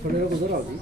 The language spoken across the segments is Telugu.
थोड़े लोग उधर आओ जी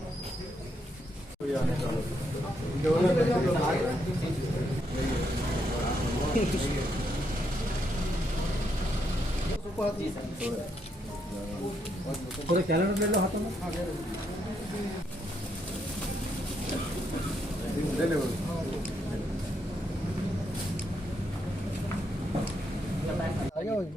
थोड़ा कैलेंडर ले लो हाथों में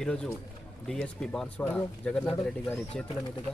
ఈరోజు డిఎస్పీ బాన్స్వాడ జగన్నాథ్ రెడ్డి గారి చేతుల మీదుగా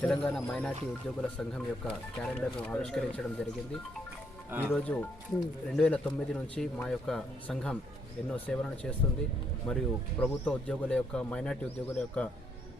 తెలంగాణ మైనార్టీ ఉద్యోగుల సంఘం యొక్క క్యాలెండర్ను ఆవిష్కరించడం జరిగింది. ఈరోజు రెండు వేల తొమ్మిది నుంచి మా యొక్క సంఘం ఎన్నో సేవలను చేస్తుంది. మరియు ప్రభుత్వ ఉద్యోగుల యొక్క మైనార్టీ ఉద్యోగుల యొక్క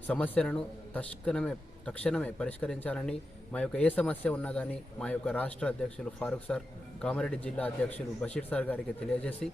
సమస్యలను తక్షణమే తక్షణమే పరిష్కరించాలని మా యొక్క ఏ సమస్య ఉన్నా కానీ మా యొక్క రాష్ట్ర అధ్యక్షులు ఫారూక్ సార్ కామారెడ్డి జిల్లా అధ్యక్షులు బషీర్ సార్ గారికి తెలియజేసి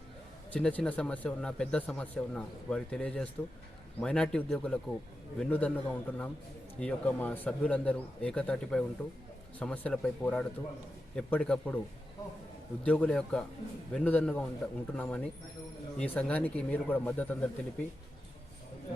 చిన్న చిన్న సమస్య ఉన్నా పెద్ద సమస్య ఉన్నా వారికి తెలియజేస్తూ మైనార్టీ ఉద్యోగులకు వెన్నుదన్నుగా ఉంటున్నాం. ఈ యొక్క మా సభ్యులందరూ ఏకతాటిపై ఉంటూ సమస్యలపై పోరాడుతూ ఎప్పటికప్పుడు ఉద్యోగుల యొక్క వెన్నుదన్నుగా ఉంట ఉంటున్నామని ఈ సంఘానికి మీరు కూడా మద్దతు అందరు తెలిపి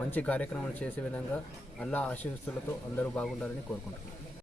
మంచి కార్యక్రమాలు చేసే విధంగా అల్లా ఆశీస్సులతో అందరూ బాగుండాలని కోరుకుంటున్నాను